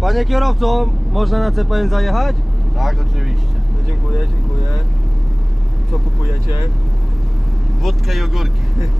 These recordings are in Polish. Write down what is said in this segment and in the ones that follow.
Panie kierowco, można na CPN zajechać? Tak, oczywiście. Dziękuję, dziękuję. Co kupujecie? Wódkę i ogórki.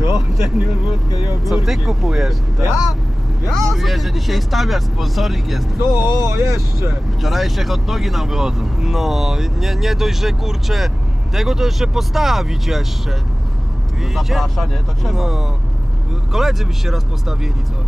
No, ten już wódkę i ogórki. Co ty kupujesz? Ja? Ja? Mówię, że dzisiaj stawiasz, sponsoring jest. No, o, jeszcze. Wczorajsze hot dogi nam wychodzą. No, nie, nie dość, że kurczę, tego to jeszcze postawić jeszcze. No zaprasza, nie? To trzeba. No. No, koledzy byście raz postawili coś.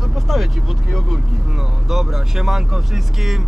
To postawię ci wódkę i ogórki. No, dobra, siemanko wszystkim.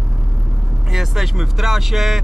Jesteśmy w trasie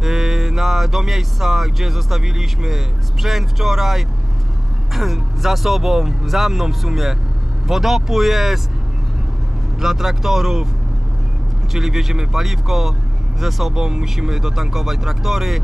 yy, na, do miejsca, gdzie zostawiliśmy sprzęt wczoraj. Za sobą, za mną w sumie wodopój jest dla traktorów, czyli wieziemy paliwko ze sobą, musimy dotankować traktory.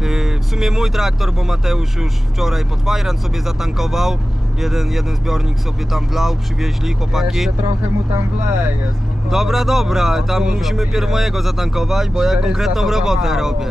Yy, W sumie mój traktor, bo Mateusz już wczoraj pod Fajran sobie zatankował. Jeden, jeden zbiornik sobie tam wlał, przywieźli chłopaki. Jeszcze trochę mu tam wleje. spokojnie. Dobra, dobra, No, tam musimy pierw mojego zatankować, bo ja 400 konkretną to za robotę mało. robię.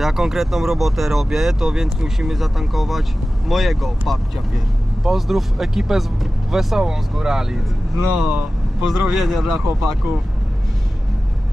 Ja konkretną robotę robię, to więc musimy zatankować mojego papcia pierw. Pozdrów ekipę z Wesołą z Góralic. No, pozdrowienia dla chłopaków.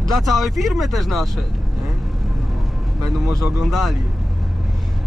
Dla całej firmy też nasze. nie? Będą może oglądali.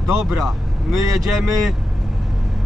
Dobra, my jedziemy,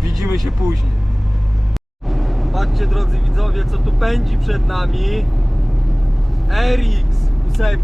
widzimy się później. Patrzcie drodzy widzowie, co tu pędzi przed nami. RX 8.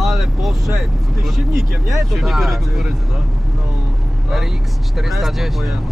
Ale poszedł z tym silnikiem, nie? To Silnik tak. kukurydzy, no. No, RX 410. Presto pojechał.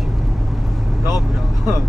Dobra.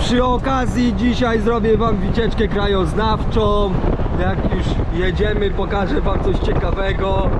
Przy okazji dzisiaj zrobię wam wycieczkę krajoznawczą. Jak już jedziemy, pokażę wam coś ciekawego.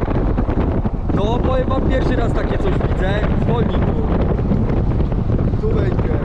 No powiem wam pierwszy raz takie coś widzę. Dzwoni tu. Tu będzie.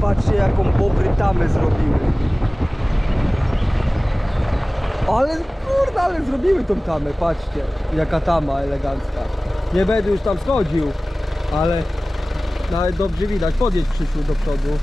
Patrzcie jaką bobry tamę zrobiły. Ale kurde, ale zrobiły tą tamę, patrzcie. Jaka tama elegancka. Nie będę już tam schodził, ale nawet dobrze widać. Podjedź przyszły do przodu.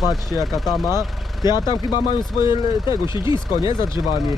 Patrzcie jaka tama. Ty, a tam chyba mają swoje tego siedzisko, nie? Za drzewami.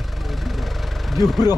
Biuro.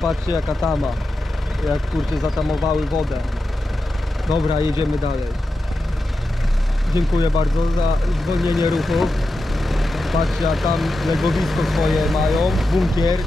Patrzcie jaka tama. Jak kurczę zatamowały wodę. Dobra, jedziemy dalej. Dziękuję bardzo za zwolnienie ruchu. Patrzcie, a tam legowisko swoje mają, bunkier,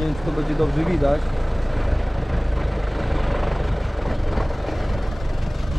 więc to będzie dobrze widać.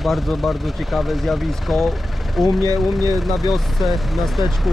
Bardzo, bardzo ciekawe zjawisko. U mnie, u mnie na wiosce, na steczku,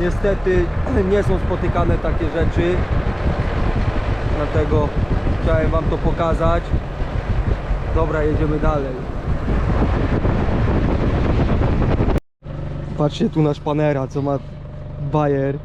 niestety nie są spotykane takie rzeczy. Dlatego chciałem Wam to pokazać. Dobra, jedziemy dalej. Patrzcie tu na szpanera, co ma bajer.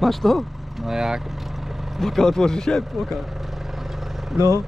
Masz to? No jak? Boka otworzy się, boka. No.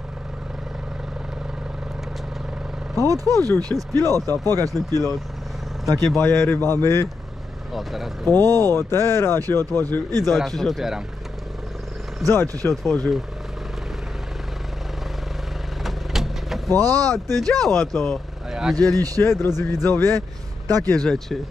A otworzył się z pilota, pokaż ten pilot. Takie bajery mamy. O, teraz go. O, teraz się otworzył. I zobacz, Teraz czy się, otworzył. otwieram. zobacz, czy się otworzył. O, ty działa to. Widzieliście, drodzy widzowie? Takie rzeczy.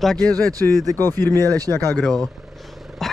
Takie rzeczy tylko w firmie Leśniak Agro.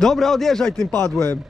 Dobra, odjeżdżaj tym padłem.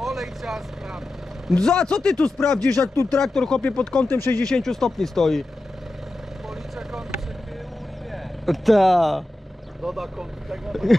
Olej trzeba sprawdzić. Za co ty tu sprawdzisz, jak tu traktor chopie pod kątem 60 stopni stoi? Policzę kąt przychyłu i wie. Ta. Doda kąt tego.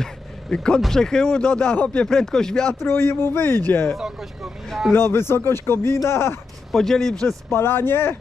Kąt przechyłu doda chopie prędkość wiatru i mu wyjdzie. Wysokość komina. No, wysokość komina podzieli przez spalanie.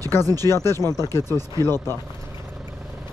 Ciekawym, czy ja też mam takie coś z pilota.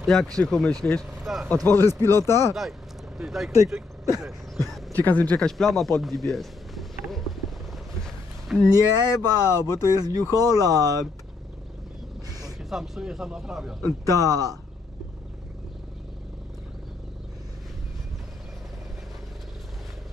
Jak Krzychu myślisz? Tak. Otworzę z pilota? Daj, ty, daj Ty- kluczyk. Ciekawym, czy jakaś plama pod nim jest. Nie ma, bo to jest New Holland. Sam psuje, sam naprawia.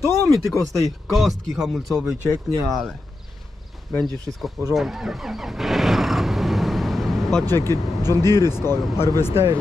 To mi tylko z tej kostki hamulcowej cieknie, ale będzie wszystko w porządku. Patrzcie jakie John Deere stoją, harwestery.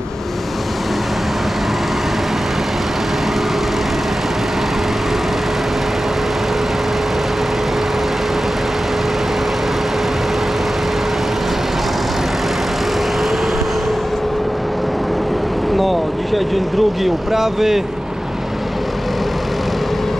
No, dzisiaj dzień drugi uprawy.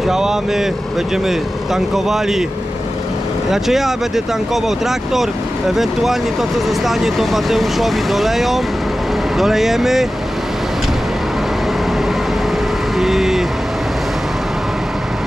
działamy, będziemy tankowali. Znaczy ja będę tankował traktor, ewentualnie to co zostanie to Mateuszowi doleją, dolejemy i,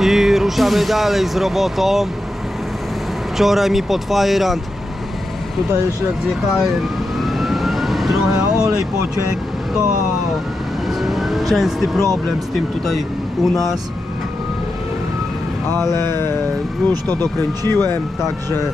i ruszamy dalej z robotą. Wczoraj mi pod Fajrant, tutaj jeszcze jak zjechałem, trochę olej pociekł, to częsty problem z tym tutaj u nas ale już to dokręciłem, także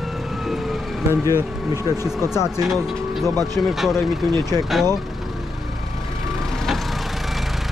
będzie myślę wszystko cacy. No zobaczymy, wczoraj mi tu nie ciekło.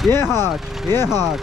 Jechać, jechać.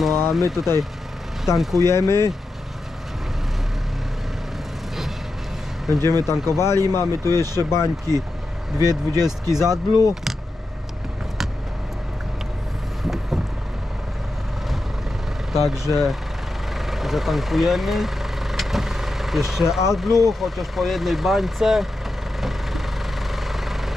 No a my tutaj tankujemy. Będziemy tankowali, mamy tu jeszcze bańki, dwie dwudziestki z AdBlue. Także zatankujemy. Jeszcze AdBlue, chociaż po jednej bańce.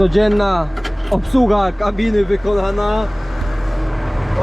Codzienna obsługa kabiny wykonana.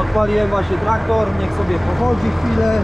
Odpaliłem właśnie traktor, niech sobie pochodzi chwilę.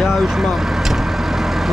Ja już mam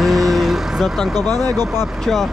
yy, zatankowanego papcia.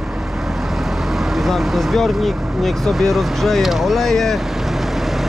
Zamknę zbiornik, niech sobie rozgrzeje oleje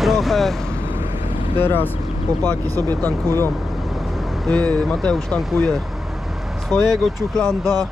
trochę. Teraz chłopaki sobie tankują. Yy, Mateusz tankuje swojego ciuchlanda.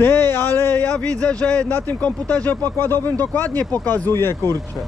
Ty, ale ja widzę, że na tym komputerze pokładowym dokładnie pokazuje, kurczę.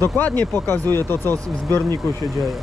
Dokładnie pokazuje to, co w zbiorniku się dzieje.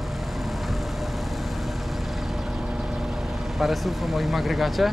Parę słów o moim agregacie?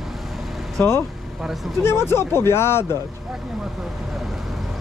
Co? Parę słów Tu o nie ma moim co agregacie. opowiadać. Tak, nie ma co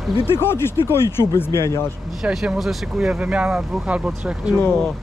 opowiadać. Ty chodzisz tylko i czuby zmieniasz. Dzisiaj się może szykuje wymiana dwóch albo trzech czubów. No.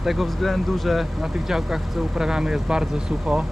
Z tego względu, że na tych działkach, co uprawiamy jest bardzo sucho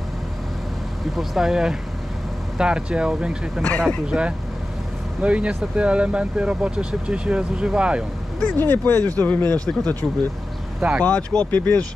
i powstaje tarcie o większej temperaturze. No i niestety elementy robocze szybciej się zużywają. Ty gdzie nie pojedziesz, to wymieniasz tylko te czuby. Tak, Patrz, chłopie, bierz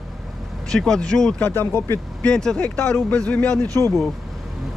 przykład żółtka, tam chłopie 500 hektarów bez wymiany czubów.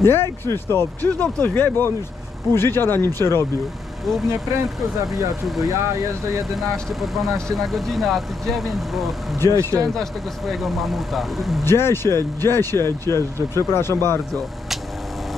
nie, Krzysztof. Krzysztof coś wie, bo on już pół życia na nim przerobił. U mnie prędko zabija czuby. Ja jeżdżę 11 po 12 na godzinę, a ty 9, bo 10. oszczędzasz tego swojego mamuta. 10, 10 jeszcze, przepraszam bardzo.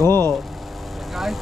O, Czekaj.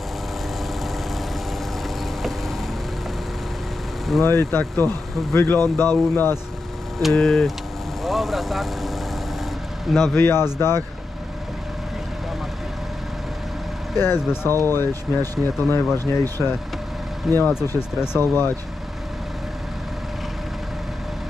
no i tak to wygląda u nas yy, Dobra, tak. na wyjazdach. Jest wesoło, jest śmiesznie, to najważniejsze. Nie ma co się stresować.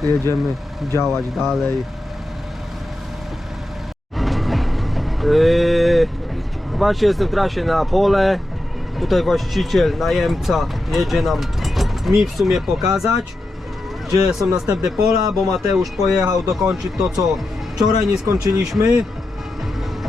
Jedziemy działać dalej. Yy, właśnie jestem w trasie na pole. Tutaj właściciel, najemca jedzie nam mi w sumie pokazać, gdzie są następne pola, bo Mateusz pojechał dokończyć to, co wczoraj nie skończyliśmy.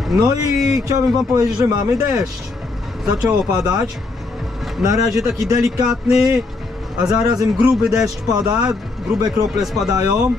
No i chciałbym wam powiedzieć, że mamy deszcz. Zaczęło padać. Na razie taki delikatny, a zarazem gruby deszcz pada, grube krople spadają.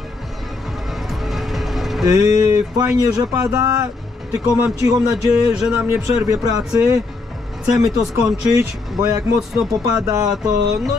Yy, fajnie, że pada, tylko mam cichą nadzieję, że nam nie przerwie pracy. Chcemy to skończyć, bo jak mocno popada, to no,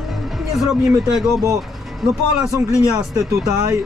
nie zrobimy tego, bo no pola są gliniaste tutaj.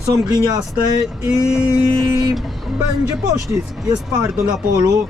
Są gliniaste i będzie poślizg. Jest twardo na polu.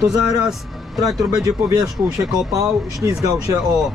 To zaraz traktor będzie po wierzchu się kopał, ślizgał się o,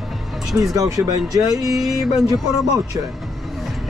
ślizgał się będzie i będzie po robocie.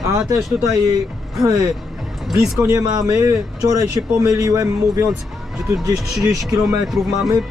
A też tutaj blisko nie mamy. Wczoraj się pomyliłem mówiąc, że tu gdzieś 30 km mamy.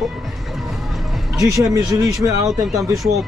Dzisiaj mierzyliśmy autem, tam wyszło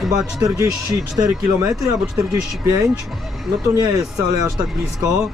chyba 44 km albo 45. no to nie jest wcale aż tak blisko.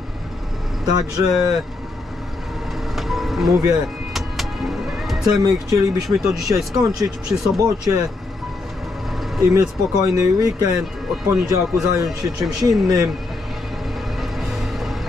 Także mówię, chcemy, chcielibyśmy to dzisiaj skończyć przy sobocie i mieć spokojny weekend, od poniedziałku zająć się czymś innym.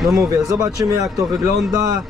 No mówię, zobaczymy jak to wygląda.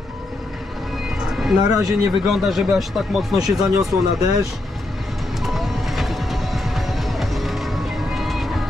Na razie nie wygląda, żeby aż tak mocno się zaniosło na deszcz.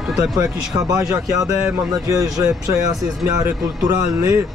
Tutaj po jakichś chabaziach jadę. Mam nadzieję, że przejazd jest w miarę kulturalny,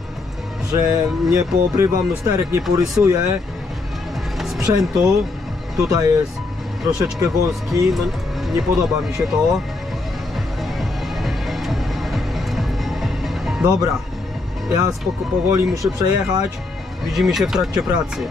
że nie poobrywam lusterek, nie porysuję sprzętu. Tutaj jest troszeczkę wąski, no nie podoba mi się to. Dobra, ja spoko, powoli muszę przejechać. Widzimy się w trakcie pracy.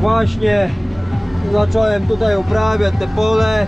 Właśnie zacząłem tutaj uprawiać te pole.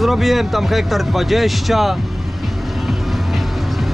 Zrobiłem tam hektar 20.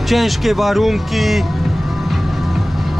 Ciężkie warunki.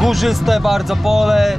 Górzyste bardzo pole.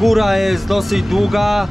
Góra jest dosyć długa.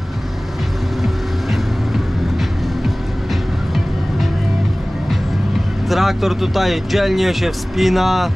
Traktor tutaj dzielnie się wspina.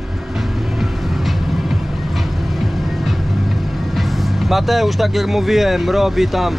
Mateusz, tak jak mówiłem, robi tam,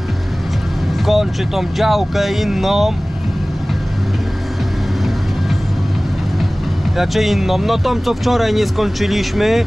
kończy tą działkę inną. Znaczy inną, no tą co wczoraj nie skończyliśmy.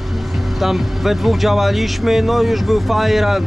Tam we dwóch działaliśmy, no już był fajran.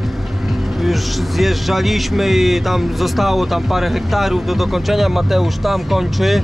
Już zjeżdżaliśmy i tam zostało tam parę hektarów do dokończenia. Mateusz tam kończy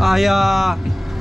a ja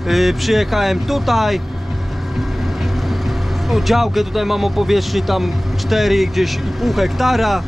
y, przyjechałem tutaj działkę tutaj mam o powierzchni tam 4 gdzieś i pół hektara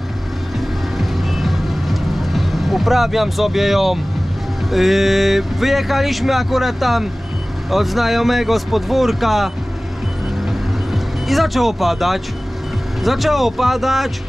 uprawiam sobie ją y, wyjechaliśmy akurat tam od znajomego z podwórka i zaczęło padać zaczęło padać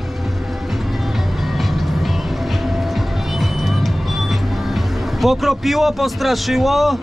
Pokropiło, postraszyło.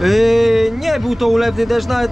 Yy, nie był to ulewny deszcz, nawet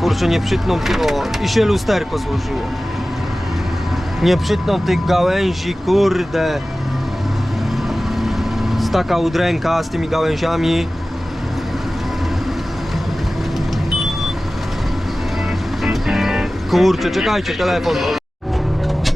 kurczę nie przytnął tego i się lusterko złożyło. Nie przytnął tych gałęzi, kurde. Jest taka udręka z tymi gałęziami. Kurczę, czekajcie, telefon.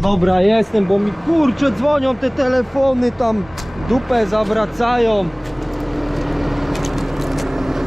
Dobra, jestem, bo mi kurczę dzwonią te telefony tam dupę zawracają.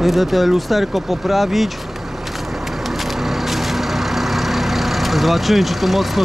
Idę te lusterko poprawić. Zobaczymy czy tu mocno...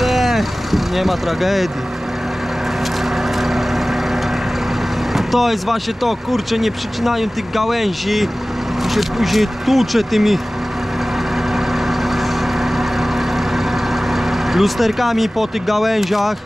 Nie, nie ma tragedii. To jest właśnie to, kurczę, nie przycinają tych gałęzi. Się później tłucze tymi lusterkami po tych gałęziach.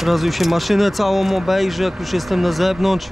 Teraz już się maszynę całą obejrzę, jak już jestem na zewnątrz.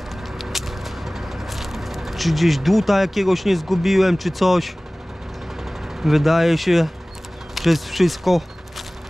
Czy gdzieś dłuta jakiegoś nie zgubiłem, czy coś. Wydaje się, że jest wszystko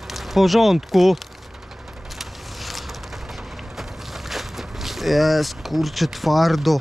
w porządku. Jest, kurczę, twardo.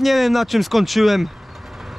Nie wiem na czym skończyłem,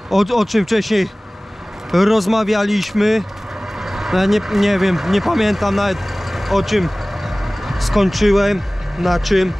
o, o czym wcześniej rozmawialiśmy. Ja nie, nie wiem, nie pamiętam nawet o czym skończyłem, na czym.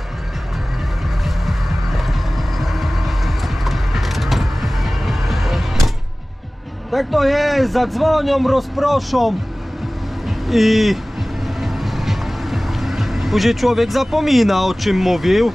Tak to jest, zadzwonią, rozproszą i później człowiek zapomina o czym mówił.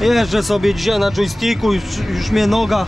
Jeżdżę sobie dzisiaj na joysticku, już, już mnie noga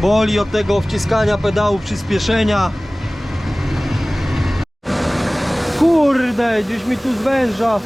boli od tego wciskania pedału przyspieszenia. Kurde, gdzieś mi tu zwęża.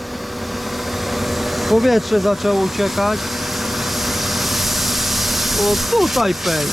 Powietrze zaczęło uciekać. O, tutaj pęk.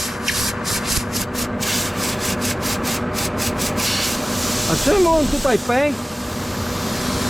A czemu on tutaj pękł?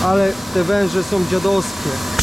Ale te węże są dziadowskie.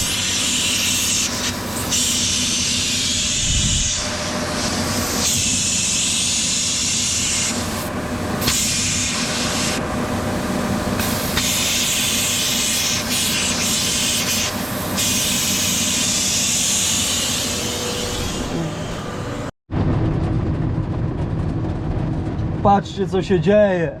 Patrzcie co się dzieje.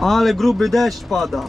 Ale gruby deszcz pada.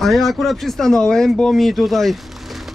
A ja akurat przystanąłem, bo mi tutaj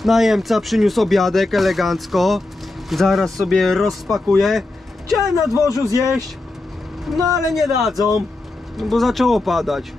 najemca przyniósł obiadek elegancko. Zaraz sobie rozpakuję. Chciałem na dworzu zjeść, no ale nie dadzą, no bo zaczęło padać.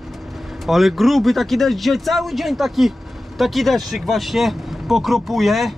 Ale gruby taki deszcz, cały dzień taki, taki deszczyk właśnie pokropuje.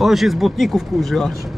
O, się z butników kurzy aż.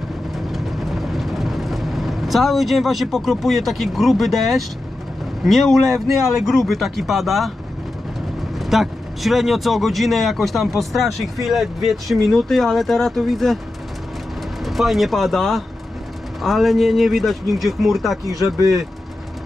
Cały dzień właśnie pokropuje taki gruby deszcz. Nieulewny, ale gruby taki pada. Tak średnio co godzinę jakoś tam postraszy chwilę, 2-3 minuty, ale teraz tu widzę fajnie pada. Ale nie, nie widać nigdzie chmur takich, żeby,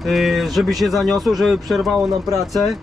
yy, żeby się zaniosło, żeby przerwało nam pracę.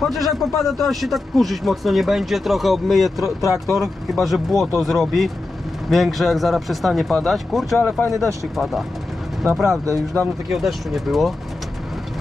Chociaż jak popada, to aż się tak kurzyć mocno nie będzie. Trochę obmyje tro- traktor, chyba że błoto zrobi. Większe jak zaraz przestanie padać. Kurczę, ale fajny deszczyk pada. Naprawdę, już dawno takiego deszczu nie było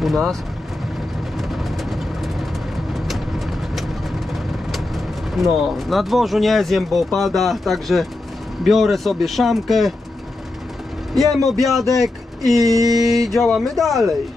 u nas. No, na dworzu nie zjem, bo pada, także biorę sobie szamkę, jem obiadek i działamy dalej.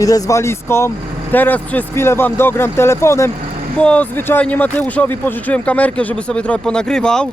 Idę z walizką. Teraz przez chwilę Wam dogram telefonem, bo zwyczajnie Mateuszowi pożyczyłem kamerkę, żeby sobie trochę ponagrywał.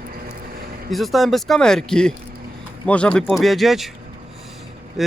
I zostałem bez kamerki, można by powiedzieć. Yy,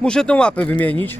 muszę tą łapę wymienić,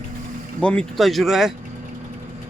bo mi tutaj żre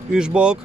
już bok.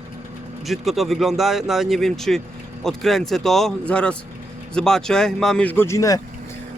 Brzydko to wygląda, nawet nie wiem czy odkręcę to. Zaraz zobaczę. Mam już godzinę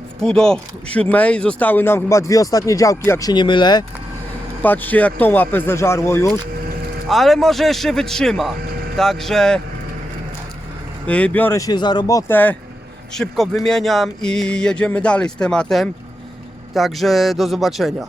w pół do siódmej. Zostały nam chyba dwie ostatnie działki, jak się nie mylę. Patrzcie, jak tą łapę zeżarło już. Ale może jeszcze wytrzyma. Także y, biorę się za robotę. Szybko wymieniam i jedziemy dalej z tematem. Także do zobaczenia.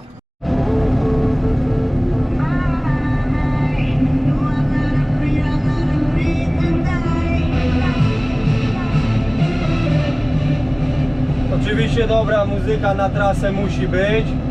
Oczywiście dobra muzyka na trasę musi być.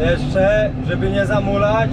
Jeszcze, żeby nie zamulać.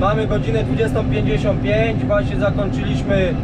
Mamy godzinę 20.55. Właśnie zakończyliśmy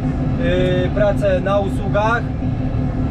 yy, pracę na usługach.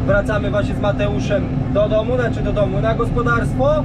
Wracamy właśnie z Mateuszem do domu, znaczy do domu na gospodarstwo.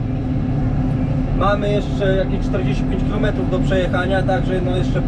Mamy jeszcze jakieś 45 km do przejechania, także no jeszcze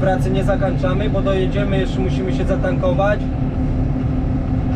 pracy nie zakończamy, bo dojedziemy, jeszcze musimy się zatankować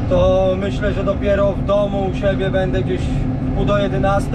to myślę, że dopiero w domu u siebie będę gdzieś w pół do 11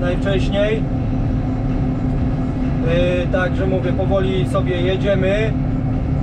najwcześniej. Yy, także mówię, powoli sobie jedziemy.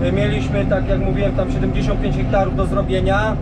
Yy, mieliśmy, tak jak mówiłem, tam 75 hektarów do zrobienia.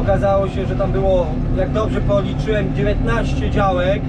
Okazało się, że tam było, jak dobrze policzyłem, 19 działek.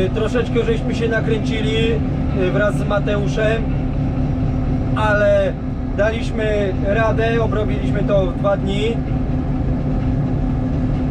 Yy, troszeczkę żeśmy się nakręcili wraz z Mateuszem, ale daliśmy radę, obrobiliśmy to w dwa dni.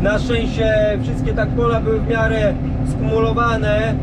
Na szczęście wszystkie tak pola były w miarę skumulowane.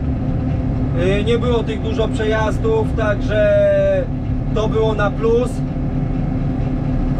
Yy, Nie było tych dużo przejazdów, także to było na plus.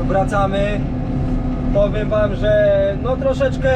Wracamy. Powiem Wam, że no troszeczkę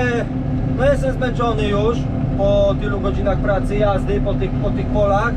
no jestem zmęczony już po tylu godzinach pracy, jazdy po tych, po tych polach.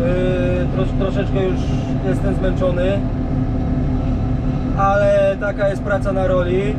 Yy, trosz, troszeczkę już jestem zmęczony, ale taka jest praca na roli.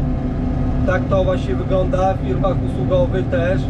Tak to właśnie wygląda w firmach usługowych też.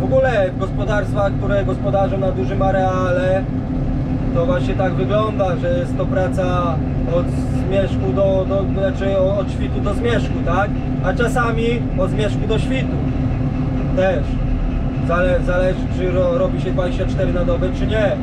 W ogóle w gospodarstwach, które gospodarzą na dużym areale, to właśnie tak wygląda, że jest to praca od zmierzchu do, do znaczy od świtu do zmierzchu, tak? A czasami od zmierzchu do świtu też. Zale, zależy czy ro, robi się 24 na dobę czy nie.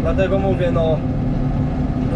Dlatego mówię, no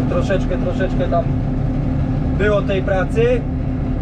troszeczkę, troszeczkę tam było tej pracy.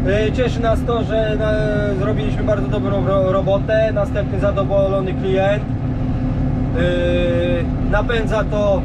Yy, Cieszy nas to, że na, zrobiliśmy bardzo dobrą ro, robotę. Następny zadowolony klient. Yy, napędza to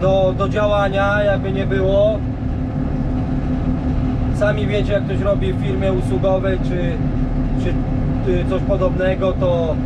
do, do działania, jakby nie było. Sami wiecie, jak ktoś robi w firmie usługowej czy, czy coś podobnego, to,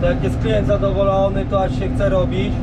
to jak jest klient zadowolony, to aż się chce robić. Yy,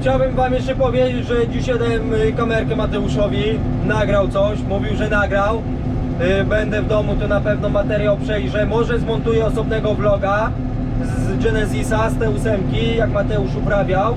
Chciałbym Wam jeszcze powiedzieć, że dzisiaj dałem y, kamerkę Mateuszowi, nagrał coś, mówił, że nagrał. Yy, Będę w domu, to na pewno materiał przejrzę. Może zmontuję osobnego vloga z Genesisa, z tej ósemki, jak Mateusz uprawiał.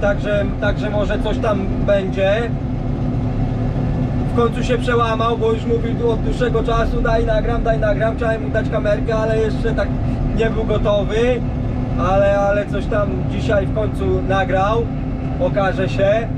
Także, także może coś tam będzie. W końcu się przełamał, bo już mówił od dłuższego czasu daj nagram, daj nagram. Chciałem mu dać kamerkę, ale jeszcze tak nie był gotowy. Ale, ale coś tam dzisiaj w końcu nagrał. Okaże się.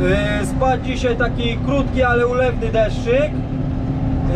Yy, Spadł dzisiaj taki krótki, ale ulewny deszczyk.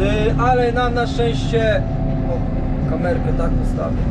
Yy, Ale nam na szczęście... O, kamerkę tak ustawię.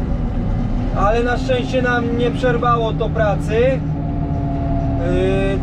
Ale na szczęście nam nie przerwało to pracy. Yy,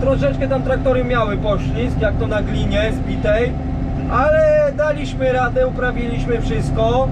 troszeczkę tam traktory miały poślizg, jak to na glinie zbitej, ale daliśmy radę, uprawiliśmy wszystko.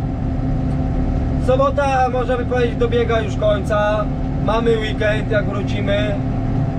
Sobota, możemy powiedzieć, dobiega już końca. Mamy weekend, jak wrócimy.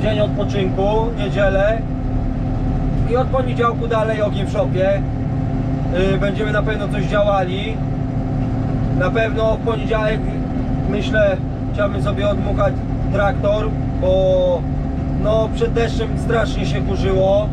Dzień odpoczynku, niedzielę. I od poniedziałku dalej ogień w szopie. Yy, będziemy na pewno coś działali. Na pewno w poniedziałek myślę, chciałbym sobie odmuchać traktor, bo no przed deszczem strasznie się kurzyło.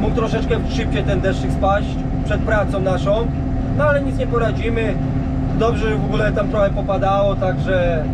Mógł troszeczkę szybciej ten deszczyk spaść przed pracą naszą, no ale nic nie poradzimy. Dobrze, że w ogóle tam trochę popadało, także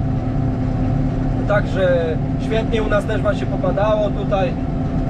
także świetnie u nas też właśnie popadało tutaj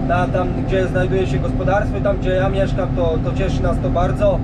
na, tam gdzie znajduje się gospodarstwo tam gdzie ja mieszkam to, to cieszy nas to bardzo.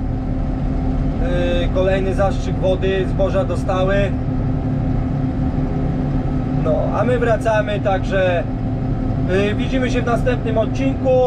Yy, kolejny zastrzyk wody zboża dostały. No a my wracamy także yy, widzimy się w następnym odcinku.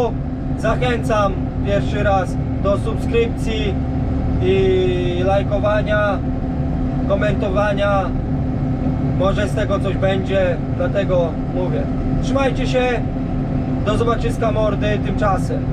Zachęcam pierwszy raz do subskrypcji i lajkowania komentowania. Może z tego coś będzie dlatego mówię. Trzymajcie się. Do zobaczyska mordy tymczasem.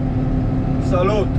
Salut!